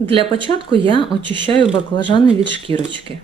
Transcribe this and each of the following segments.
Для початку я очищаю баклажани від шкірочки.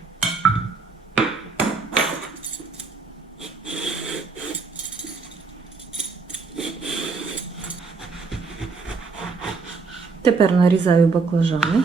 Тепер нарізаю баклажани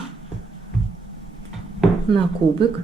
на кубик.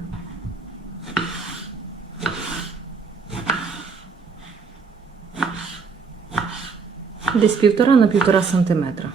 Десь півтора на півтора сантиметра.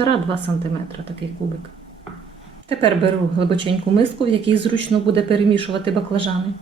Півтора-два сантиметра такий кубик. Тепер беру глибоченьку миску, в якій зручно буде перемішувати баклажани.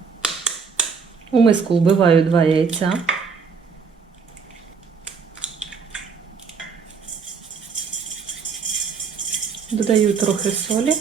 У миску вбиваю два яйця. Додаю трохи солі.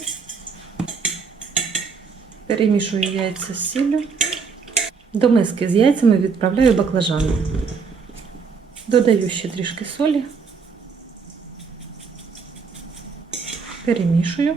Перемішую яйця з сіллю. До миски з яйцями відправляю баклажани. Додаю ще трішки солі. Перемішую.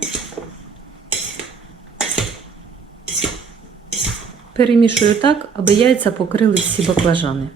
Перемішую так, аби яйця покрили всі баклажани.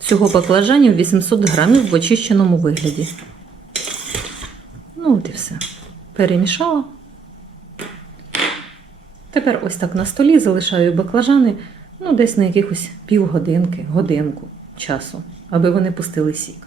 Всього баклажанів 800 грамів в очищеному вигляді. Ну, от і все. Перемішала. Тепер ось так на столі залишаю баклажани, ну, десь на якихось півгодинки, годинку часу, аби вони пустили сік.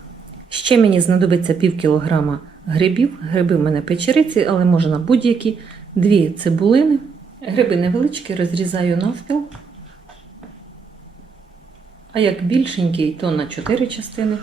Ще мені знадобиться пів кілограма грибів. Гриби в мене печериці, але можна будь-які. Дві цибулини. Гриби невеличкі, розрізаю навпіл. А як більшенький, то на 4 частини.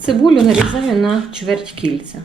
Цибулю нарізаю на чверть кільця.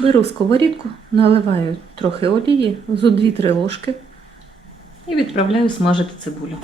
Беру сковорідку, наливаю трохи олії, зо 2-3 ложки і відправляю смажити цибулю.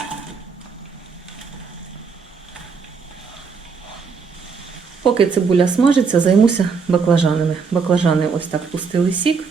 Поки цибуля смажиться, займуся баклажанами. Баклажани ось так пустили сік.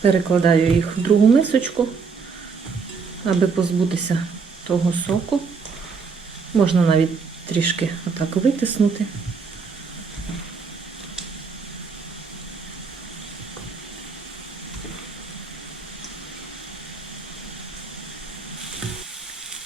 Перекладаю їх в другу мисочку, аби позбутися того соку. Можна навіть трішки отак витиснути.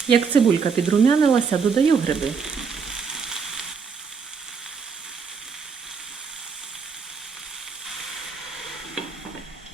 Як цибулька підрумянилася, додаю гриби.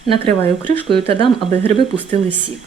Накриваю кришкою та дам, аби гриби пустили сік.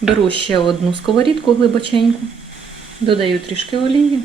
Беру ще одну сковорідку глибоченьку, додаю трішки олії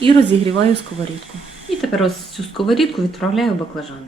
і розігріваю сковорідку. І тепер ось цю сковорідку відправляю в баклажани.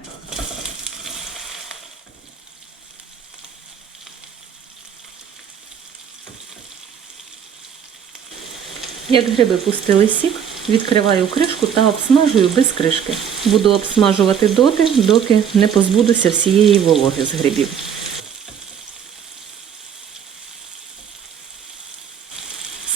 Як гриби пустили сік, відкриваю кришку та обсмажую без кришки. Буду обсмажувати доти, доки не позбудуся всієї вологи з грибів.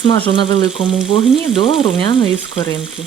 Смажу на великому вогні до румяної скоринки.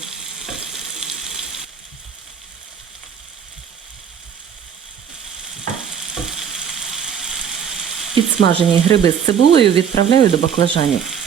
Підсмажені гриби з цибулею відправляю до баклажанів.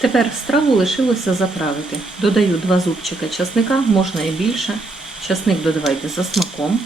Тепер страву лишилося заправити. Додаю два зубчика часника, можна і більше. Часник додавайте за смаком.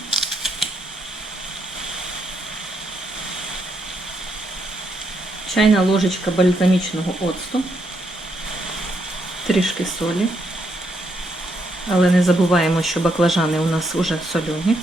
Чайна ложечка бальзамічного оцту, трішки солі. Але не забуваємо, що баклажани у нас вже солені.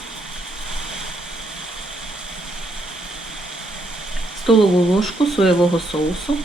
Столову ложку соєвого соусу.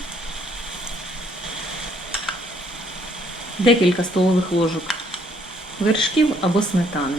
Декілька столових ложок вершків або сметани.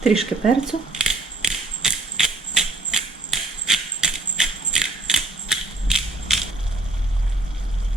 Трішки перцю.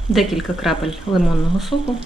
Декілька крапель лимонного соку.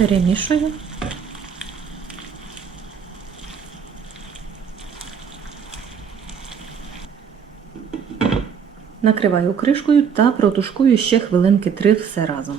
перемішую. Накриваю кришкою та протушкую ще хвилинки три все разом.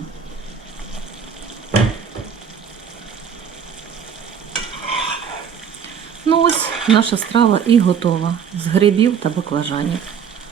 Ну ось наша страва і готова з грибів та баклажанів.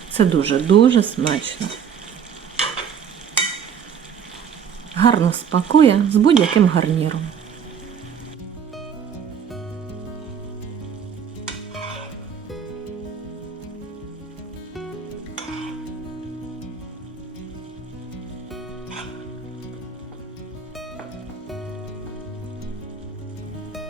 Це дуже-дуже смачно. Гарно спакує з будь-яким гарніром.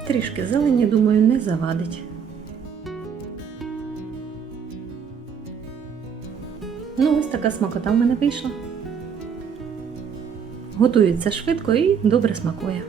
Трішки зелені, думаю, не завадить. Ну, ось така смакота в мене вийшла. Готується швидко і добре смакує.